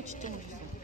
이거